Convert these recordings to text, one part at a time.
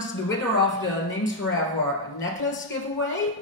the winner of the Names Forever necklace giveaway.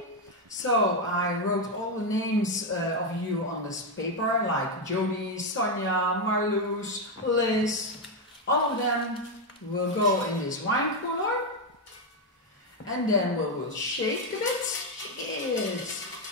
So I wrote all the names uh, of you on this paper, like Jody, Sonia, Marloes, Liz. All of them will go in this wine cooler. And then we will shake a bit. Shake it.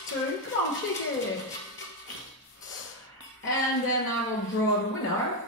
Turn, come on, shake it. And then I will draw the winner.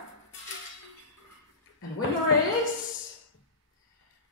And winner is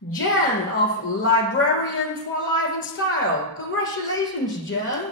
Jen of Librarian for Life and Style. Congratulations, Jen.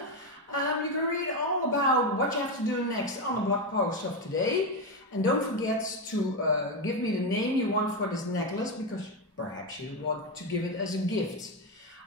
Um, you can read all about what you have to do next on the blog post of today. And don't forget to uh, give me the name you want for this necklace because perhaps you want to give it as a gift.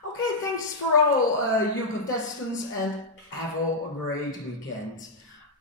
Okay, thanks for all uh, you contestants and have all a great weekend.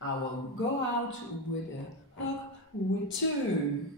I will go out with a hug with two.